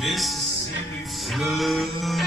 Mississippi flood.